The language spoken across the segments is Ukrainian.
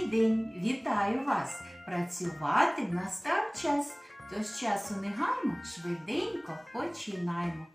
Добрий день! Вітаю вас! Працювати настав час, тож часу не гаймо, швиденько починаємо.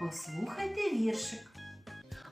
Послухайте віршик.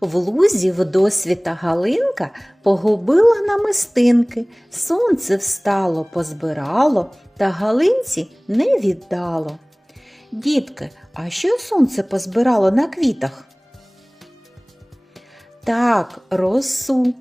В лузі вдосвіта Галинка погубила намистинки, сонце встало, позбирало, та Галинці не віддало. Дітки, а що сонце позбирало на квітах? Так, росу.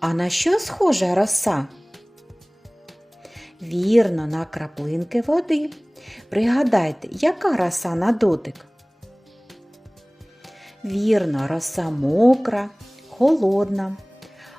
А на що схожа роса? Вірно, на краплинки води. Пригадайте, яка роса на дотик? Вірно, роса мокра, холодна.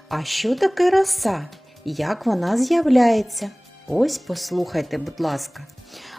А що таке роса? Як вона з'являється? Ось послухайте, будь ласка.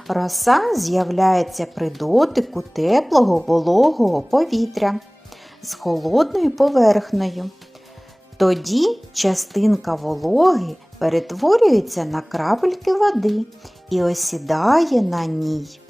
Роса з'являється при дотику теплого вологого повітря з холодною поверхнею. Тоді частинка вологи перетворюється на крапельки води і осідає на ній.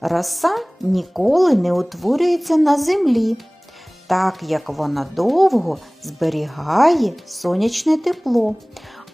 Роса ніколи не утворюється на землі, так як вона довго зберігає сонячне тепло.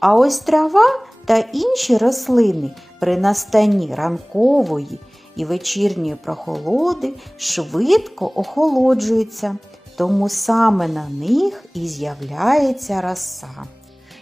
А ось трава та інші рослини при настанні ранкової і вечірньої прохолоди швидко охолоджуються, тому саме на них і з'являється роса.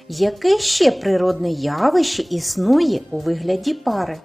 Яке ще природне явище існує у вигляді пари?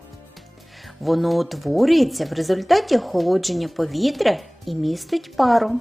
Воно утворюється в результаті охолодження повітря і містить пару.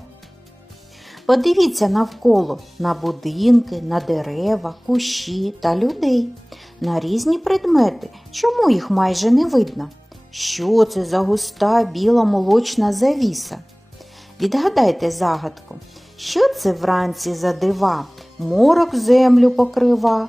Подивіться навколо на будинки, на дерева, кущі та людей, на різні предмети. Чому їх майже не видно? Що це за густа біла молочна завіса? Відгадайте загадку, що це вранці за дива? Морок землю покрива,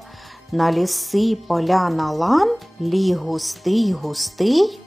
на ліси поля на лан ліг густий густий.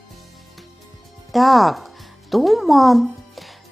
Так, туман.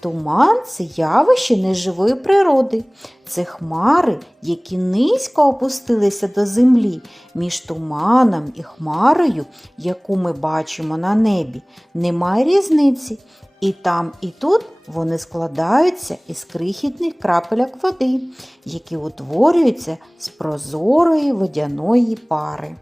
Туман це явище неживої природи. Це хмари, які низько опустилися до землі. Між туманом і хмарою, яку ми бачимо на небі, немає різниці. І там, і тут вони складаються із крихітних крапельок води, які утворюються з прозорої водяної пари.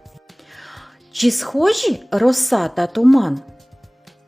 Чи схожі роса та туман?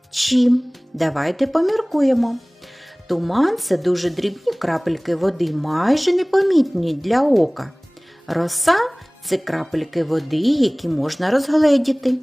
Чим? Давайте поміркуємо. Туман це дуже дрібні крапельки води, майже непомітні для ока. Роса це крапельки води, які можна розгледіти.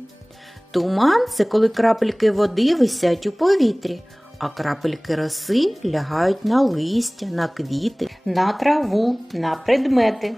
Туман це коли крапельки води висять у повітрі, а крапельки роси лягають на листя, на квіти, на траву, на предмети.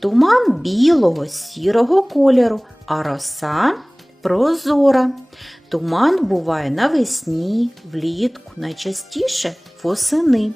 Туман білого, сірого кольору, а роса прозора. Туман буває навесні, влітку, найчастіше восени.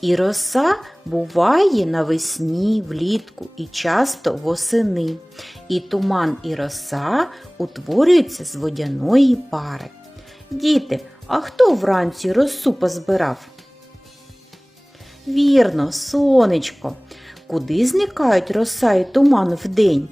І роса буває навесні, влітку і часто восени. І туман і роса утворюються з водяної пари. Діти, а хто вранці росу позбирав? Вірно, сонечко. Куди зникають роса і туман вдень?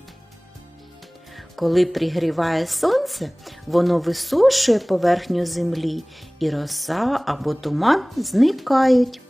Коли пригріває сонце, воно висушує поверхню землі, і роса або туман зникають.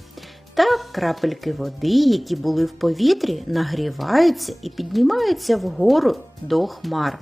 Так крапельки води, які були в повітрі, нагріваються і піднімаються вгору до хмар,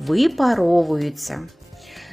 випаровуються.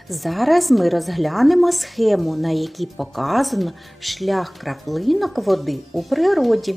Зараз ми розглянемо схему, на якій показано шлях краплинок води у природі.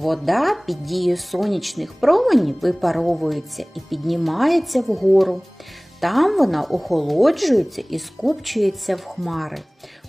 Вода під дією сонячних променів випаровується і піднімається вгору. Там вона охолоджується і скупчується в хмари.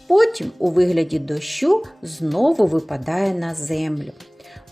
Потім у вигляді дощу знову випадає на землю.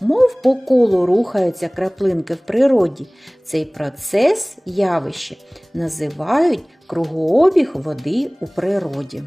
Мов по колу рухаються краплинки в природі. Цей процес явище називають кругообіг води у природі.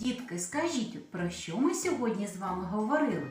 Дітки, скажіть, про що ми сьогодні з вами говорили?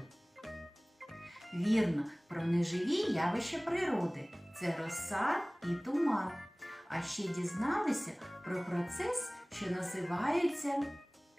Вірно, про неживі явища природи. Це роса і туман. А ще дізналися про процес, що називається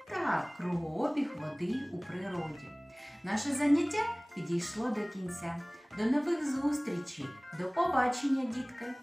так, кругообіг води у природі. Наше заняття підійшло до кінця. До нових зустрічей. До побачення, дітки!